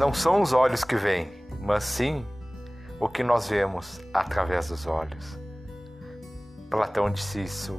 não são os olhos que veem, mas sim o que nós vemos através dos olhos. Platão disse isso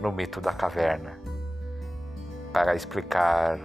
no mito da caverna, para explicar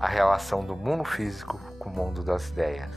a relação do mundo físico com o mundo das ideias.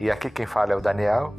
E aqui quem fala é o Daniel,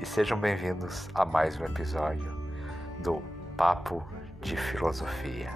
e sejam bem-vindos a mais um episódio do Papo de Filosofia.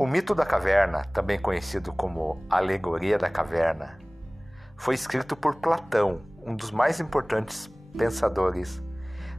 O mito da caverna, também conhecido como Alegoria da Caverna, foi escrito por Platão, um dos mais importantes pensadores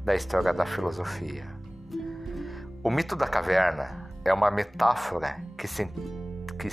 da história da filosofia. O mito da caverna é uma metáfora que, que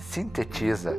sintetiza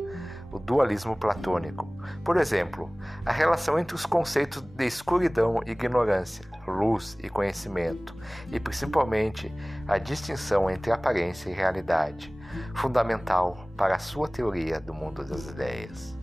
o dualismo platônico. Por exemplo, a relação entre os conceitos de escuridão e ignorância, luz e conhecimento, e principalmente a distinção entre aparência e realidade, fundamental para a sua teoria do mundo das ideias.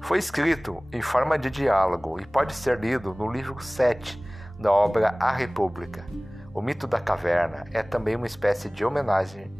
Foi escrito em forma de diálogo e pode ser lido no livro 7 da obra A República. O mito da caverna é também uma espécie de homenagem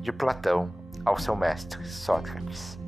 de Platão ao seu mestre Sócrates.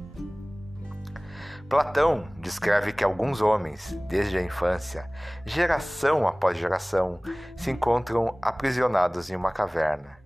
Platão descreve que alguns homens, desde a infância, geração após geração, se encontram aprisionados em uma caverna.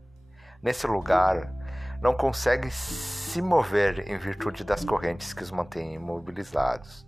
Nesse lugar, não conseguem se mover em virtude das correntes que os mantêm imobilizados.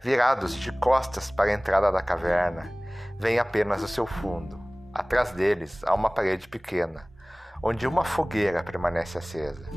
Virados de costas para a entrada da caverna, vem apenas o seu fundo. Atrás deles há uma parede pequena, onde uma fogueira permanece acesa.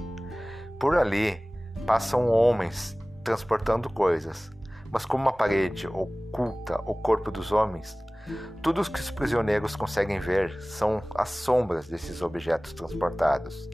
Por ali passam homens transportando coisas, mas como a parede oculta o corpo dos homens, tudo o que os prisioneiros conseguem ver são as sombras desses objetos transportados.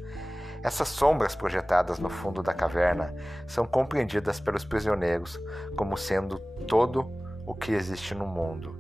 Essas sombras projetadas no fundo da caverna são compreendidas pelos prisioneiros como sendo todo o que existe no mundo.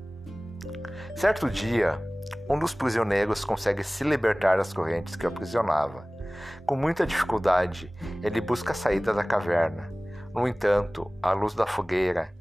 Certo dia, um dos prisioneiros consegue se libertar das correntes que o aprisionava. Com muita dificuldade, ele busca a saída da caverna. No entanto, a luz da fogueira,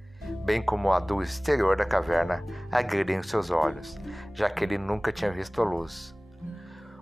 bem como a do exterior da caverna, agridem os seus olhos, já que ele nunca tinha visto a luz.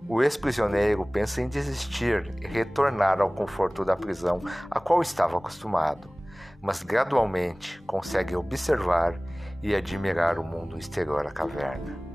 O ex-prisioneiro pensa em desistir e retornar ao conforto da prisão a qual estava acostumado, mas gradualmente consegue observar e admirar o mundo exterior à caverna.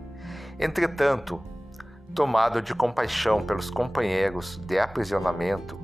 Entretanto, tomado de compaixão pelos companheiros de aprisionamento,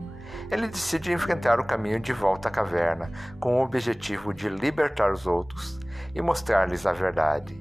ele decide enfrentar o caminho de volta à caverna com o objetivo de libertar os outros e mostrar-lhes a verdade.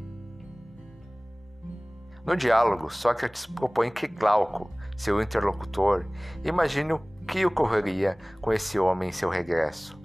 No diálogo, Sócrates propõe que Glauco, seu interlocutor, imagine o que ocorreria com esse homem em seu regresso.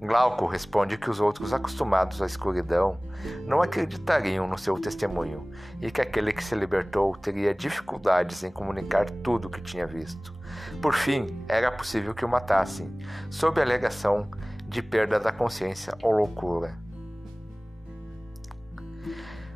Glauco responde que os outros acostumados à escuridão não acreditariam no seu testemunho e que aquele que se libertou teria dificuldades em comunicar tudo o que tinha visto. Por fim, era possível que o matassem, sob a alegação de perda da consciência ou loucura.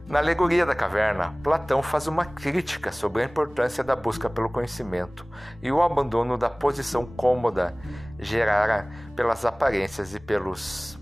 Na alegoria da caverna, Platão faz uma crítica sobre a importância da busca pelo conhecimento e o abandono da posição cômoda gerada pelas aparências e pelos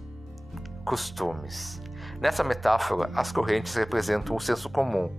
costumes. Nessa metáfora, as correntes representam o senso comum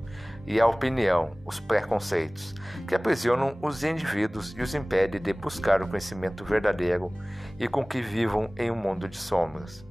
e a opinião, os preconceitos, que aprisionam os indivíduos e os impedem de buscar o conhecimento verdadeiro e com que vivam em um mundo de sombras.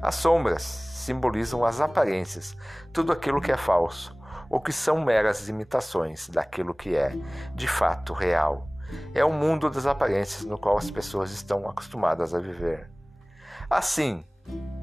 As sombras simbolizam as aparências, tudo aquilo que é falso, ou que são meras imitações daquilo que é, de fato, real. É o mundo das aparências no qual as pessoas estão acostumadas a viver. Assim,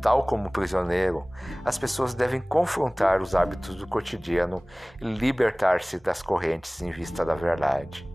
tal como prisioneiro, as pessoas devem confrontar os hábitos do cotidiano e libertar-se das correntes em vista da verdade.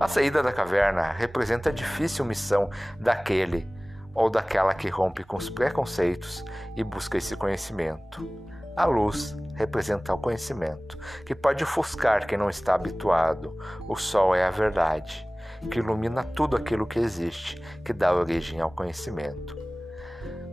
A saída da caverna representa a difícil missão daquele ou daquela que rompe com os preconceitos e busca esse conhecimento. A luz representa o conhecimento, que pode ofuscar quem não está habituado. O sol é a verdade, que ilumina tudo aquilo que existe, que dá origem ao conhecimento.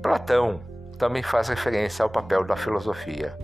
Platão também faz referência ao papel da filosofia.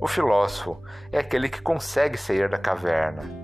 O filósofo é aquele que consegue sair da caverna.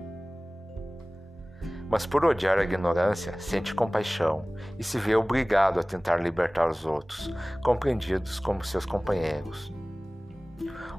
Mas por odiar a ignorância, sente compaixão e se vê obrigado a tentar libertar os outros, compreendidos como seus companheiros.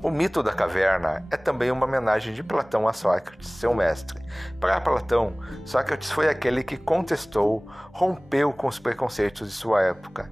O mito da caverna é também uma homenagem de Platão a Sócrates, seu mestre. Para Platão, Sócrates foi aquele que contestou, rompeu com os preconceitos de sua época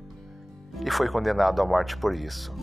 e foi condenado à morte por isso.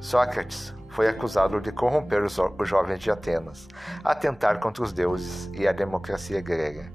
Sócrates foi acusado de corromper os, jovens de Atenas, atentar contra os deuses e a democracia grega.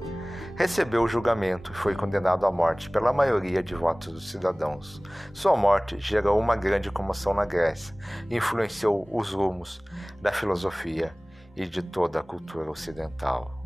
Recebeu o julgamento e foi condenado à morte pela maioria de votos dos cidadãos. Sua morte gerou uma grande comoção na Grécia e influenciou os rumos da filosofia e de toda a cultura ocidental.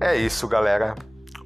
É isso, galera.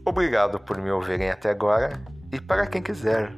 Obrigado por me ouvirem até agora. E para quem quiser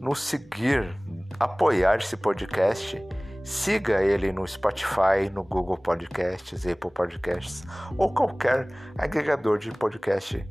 nos seguir, apoiar esse podcast, siga ele no Spotify, no Google Podcasts, Apple Podcasts ou qualquer agregador de podcast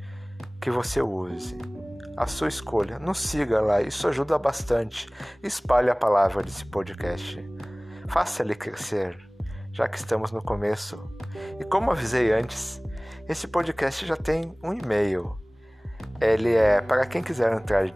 que você use. A sua escolha. Nos siga lá, isso ajuda bastante. Espalhe a palavra desse podcast. Faça ele crescer, já que estamos no começo. E como avisei antes, esse podcast já tem um e-mail. Ele é para quem quiser entrar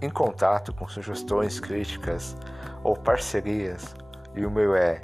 em contato com sugestões, críticas ou parcerias. E o meu é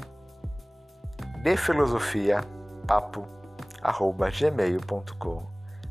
defilosofiapapo@gmail.com.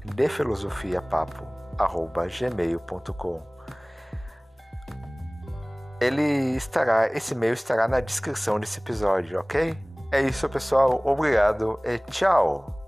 defilosofiapapo@gmail.com. Ele estará, esse e-mail estará na descrição desse episódio, ok? É isso, pessoal. Obrigado e tchau.